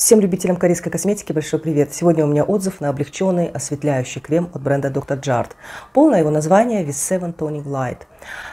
Всем любителям корейской косметики большой привет! Сегодня у меня отзыв на облегченный осветляющий крем от бренда Dr. Jart. Полное его название VIS7 Tonic Light.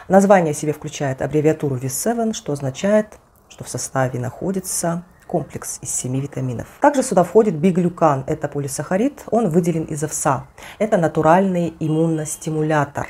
Название себе включает аббревиатуру VIS7, что означает, что в составе находится комплекс из 7 витаминов. Также сюда входит биглюкан, это полисахарид, он выделен из овса. Это натуральный иммуностимулятор,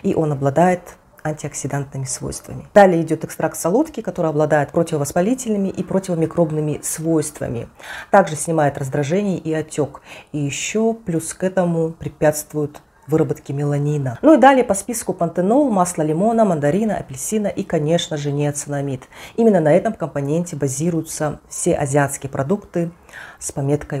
и он обладает антиоксидантными свойствами. Далее идет экстракт солодки, который обладает противовоспалительными и противомикробными свойствами. Также снимает раздражение и отек. И еще плюс к этому препятствует выработки меланина. Ну и далее по списку пантенол, масло лимона, мандарина, апельсина и, конечно же, неоцинамид. Именно на этом компоненте базируются все азиатские продукты с пометкой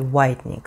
whitening.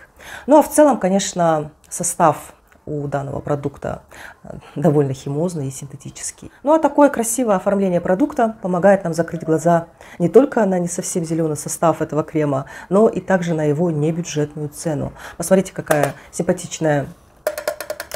Ну а в целом, конечно, состав у данного продукта э, довольно химозный и синтетический. Ну а такое красивое оформление продукта помогает нам закрыть глаза не только на не совсем зеленый состав этого крема, но и также на его небюджетную цену. Посмотрите, какая симпатичная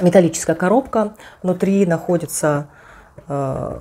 металлическая коробка. Внутри находится... Э,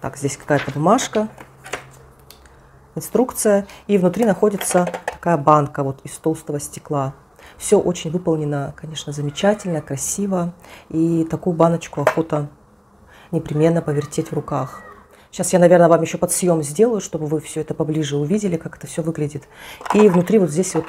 так, здесь какая-то бумажка, инструкция. И внутри находится такая банка вот из толстого стекла. Все очень выполнено, конечно, замечательно, красиво. И такую баночку охота непременно повертеть в руках. Сейчас я, наверное, вам еще подсъем сделаю, чтобы вы все это поближе увидели, как это все выглядит. И внутри вот здесь вот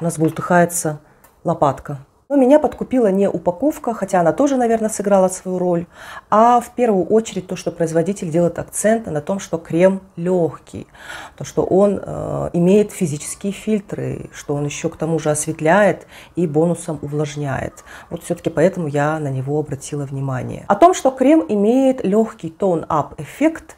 у нас бултыхается лопатка. Но меня подкупила не упаковка, хотя она тоже, наверное, сыграла свою роль, а в первую очередь то, что производитель делает акцент на том, что крем легкий, то, что он э, имеет физические фильтры, что он еще к тому же осветляет и бонусом увлажняет. Вот все-таки поэтому я на него обратила внимание. О том, что крем имеет легкий тон-ап эффект,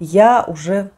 я уже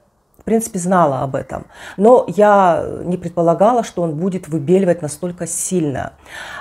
в принципе, знала об этом. Но я не предполагала, что он будет выбеливать настолько сильно.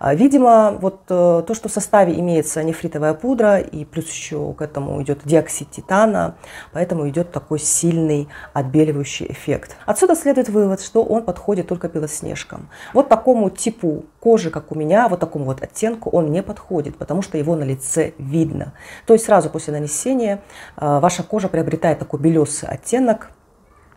А, видимо, вот э, то, что в составе имеется нефритовая пудра, и плюс еще к этому идет диоксид титана, поэтому идет такой сильный отбеливающий эффект. Отсюда следует вывод, что он подходит только белоснежкам. Вот такому типу кожи, как у меня, вот такому вот оттенку он не подходит, потому что его на лице видно. То есть сразу после нанесения э, ваша кожа приобретает такой белесый оттенок,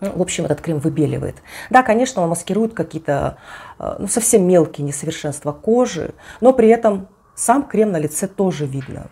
ну, в общем, этот крем выбеливает. Да, конечно, он маскирует какие-то э, ну, совсем мелкие несовершенства кожи, но при этом сам крем на лице тоже видно.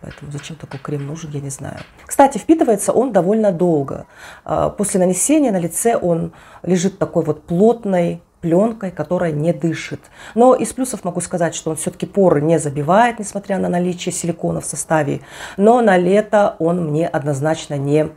Поэтому зачем такой крем нужен, я не знаю. Кстати, впитывается он довольно долго. Э, после нанесения на лице он лежит такой вот плотной пленкой, которая не дышит. Но из плюсов могу сказать, что он все-таки поры не забивает, несмотря на наличие силикона в составе. Но на лето он мне однозначно не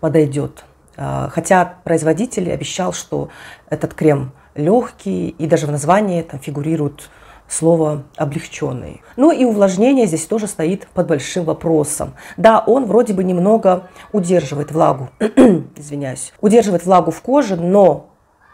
подойдет. А, хотя производитель обещал, что этот крем легкий, и даже в названии там фигурирует слово облегченный. Ну и увлажнение здесь тоже стоит под большим вопросом. Да, он вроде бы немного удерживает влагу, извиняюсь, удерживает влагу в коже, но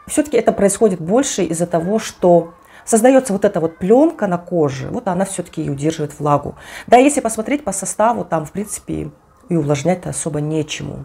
все-таки это происходит больше из-за того, что создается вот эта вот пленка на коже, вот она все-таки и удерживает влагу. Да, если посмотреть по составу, там, в принципе, и увлажнять-то особо нечему.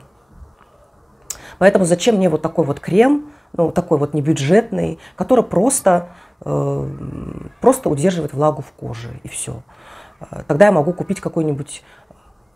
Поэтому зачем мне вот такой вот крем, ну, такой вот небюджетный, который просто, э, просто удерживает влагу в коже и все. Э, тогда я могу купить какой-нибудь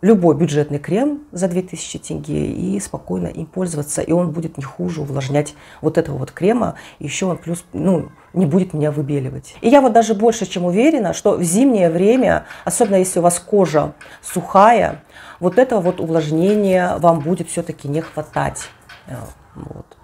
любой бюджетный крем за 2000 тенге и спокойно им пользоваться, и он будет не хуже увлажнять вот этого вот крема, еще он плюс, ну, не будет меня выбеливать. И я вот даже больше чем уверена, что в зимнее время, особенно если у вас кожа сухая, вот этого вот увлажнения вам будет все-таки не хватать. Вот.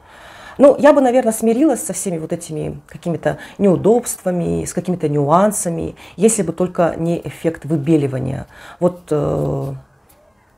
Ну, я бы, наверное, смирилась со всеми вот этими какими-то неудобствами, с какими-то нюансами, если бы только не эффект выбеливания. Вот, э,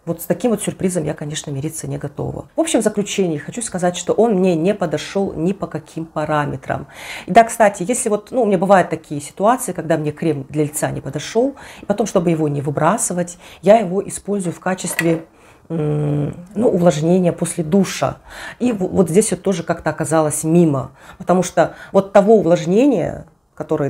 вот с таким вот сюрпризом я, конечно, мириться не готова. В общем, в заключении хочу сказать, что он мне не подошел ни по каким параметрам. И да, кстати, если вот, ну, у меня бывают такие ситуации, когда мне крем для лица не подошел, и потом, чтобы его не выбрасывать, я его использую в качестве ну, увлажнения после душа. И вот здесь вот тоже как-то оказалось мимо, потому что вот того увлажнения, которое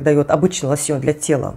дает обычный лосьон для тела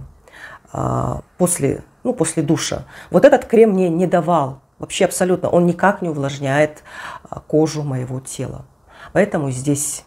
а, после, ну, после душа, вот этот крем мне не давал. Вообще абсолютно. Он никак не увлажняет а, кожу моего тела. Поэтому здесь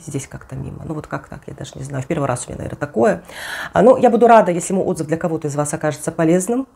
здесь как-то мимо. Ну вот как так, я даже не знаю. В первый раз у меня, наверное, такое. А, ну, я буду рада, если мой отзыв для кого-то из вас окажется полезным.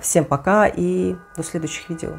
Всем пока и до следующих видео.